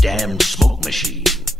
goddamn smoke machine. Who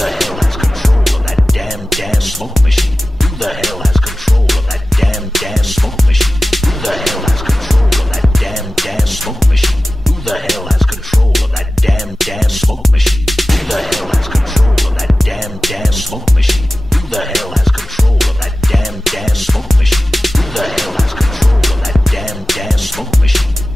the hell has control of that damn damn smoke machine? Who the hell has control of that damn damn smoke machine? Who the hell has control of that damn damn smoke machine? Who the hell has control of that damn damn smoke machine? Who the hell has control of that damn damn smoke machine? Who the hell has control of that damn damn smoke machine? Who the hell has control of that damn damn smoke machine?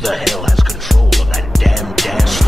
the hell has control of that damn dance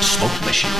Smoke machine.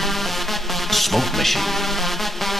Smoke machine.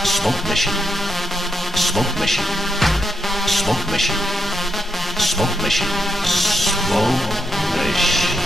Smoke machine. Smoke machine. Smoke machine. Smoke machine. Smoke machine.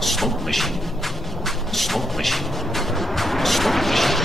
Smoke machine. Smoke machine. Smoke machine.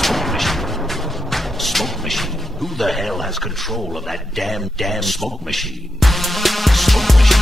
Smoke machine. Smoke machine. Who the hell has control of that damn, damn smoke machine? Smoke machine.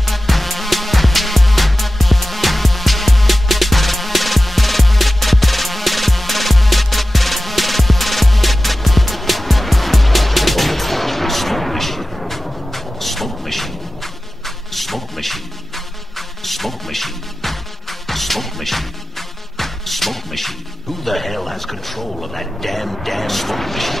Control of that damn, damn smoke machine?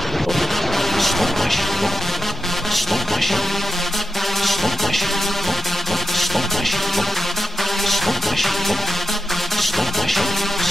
Smoke machine. Smoke machine. Smoke machine. Smoke machine. Smoke machine. Smoke machine. Smoke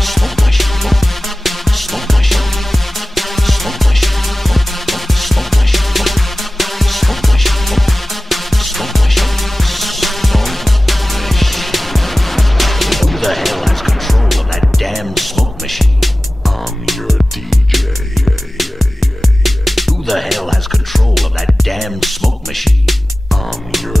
Who the hell has control of that damn smoke machine? Um, I'm your